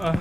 เออ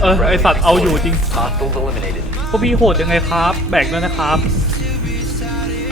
เออไอสัตว์เอาอยู่จริง Hostiles eliminated. พวกพี่โหดยังไงครับ แบกด้วยนะครับ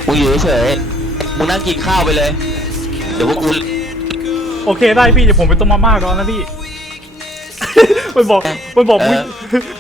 มึงอยู่เฉยๆมึงนั่งกินข้าวไปเลย เดี๋ยวพวกกูโอเคได้พี่เดี๋ยวผมไปต้มมาม่าก่อนนะพี่ มันบอกมันบอกมึง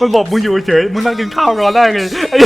มันบอกมึงอยู่เฉยมึงนั่งกินข้าวก่อนได้เลยไอ้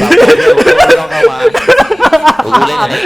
ไม่ต้องเข้ามาเดี๋ยวกูเล่นเลย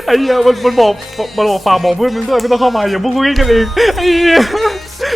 ไอ้เหี้ยมันมันบอกมันบอกฝากบอกเพื่อนมึงด้วยไม่ต้องเข้ามาอย่าพวกกูกินกันเองไอ้เหี้ย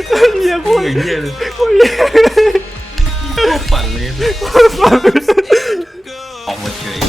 ไอ้เหี้ยกูอย่างเงี้ยเลยกูเหี้ยปั่นเลยออกมาเฉย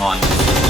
นอน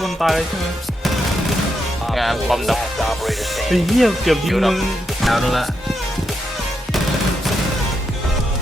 บวนตายใช่ไหมงานบอมดับ Last operator ไอ้ standing. เหี้ยเกือบยิงมึงดาวนั่นละ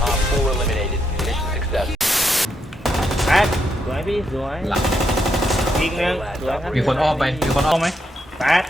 Op 4 eliminated. Mission success. แป๊ดสวยพี่สวยหลังอีกหนึ่งสวยครับมีคนอ้อมไปมีคนอ้อเอามไหมแป๊ด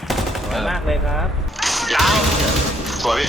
สวยมากเลยครับสวยพี่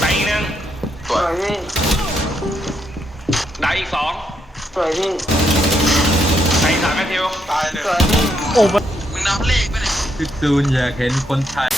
ไปอีกหนึ่งสวยได้อีกสองสวยพี่ ไปอีกสามแมทธิวตายเลยโอ้มันมึงนับเลขไปเลยพี่ตูนอยากเห็นคนไทย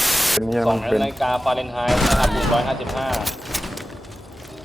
สองนาฬิกาฟาเรนไฮต์นะครับร้อยห้าสิบห้า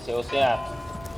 เซลเซียส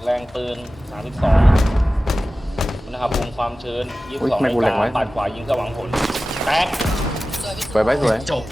แรงปืนสามสิบสองอุณหภูมิความชื้นยี่สิบสองนาฬิกาปัดขวายิงสว่างผลแป๊ดสวยไปสวยจบ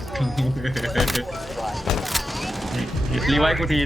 รีไวท์กูที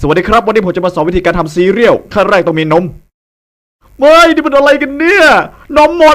สวัสดีครับ วันนี้ผมจะมาสอนวิธีการทำซีเรียลขั้นแรกต้องมีนมเฮ้ยนี่มันอะไรกันเนี่ย นมหมด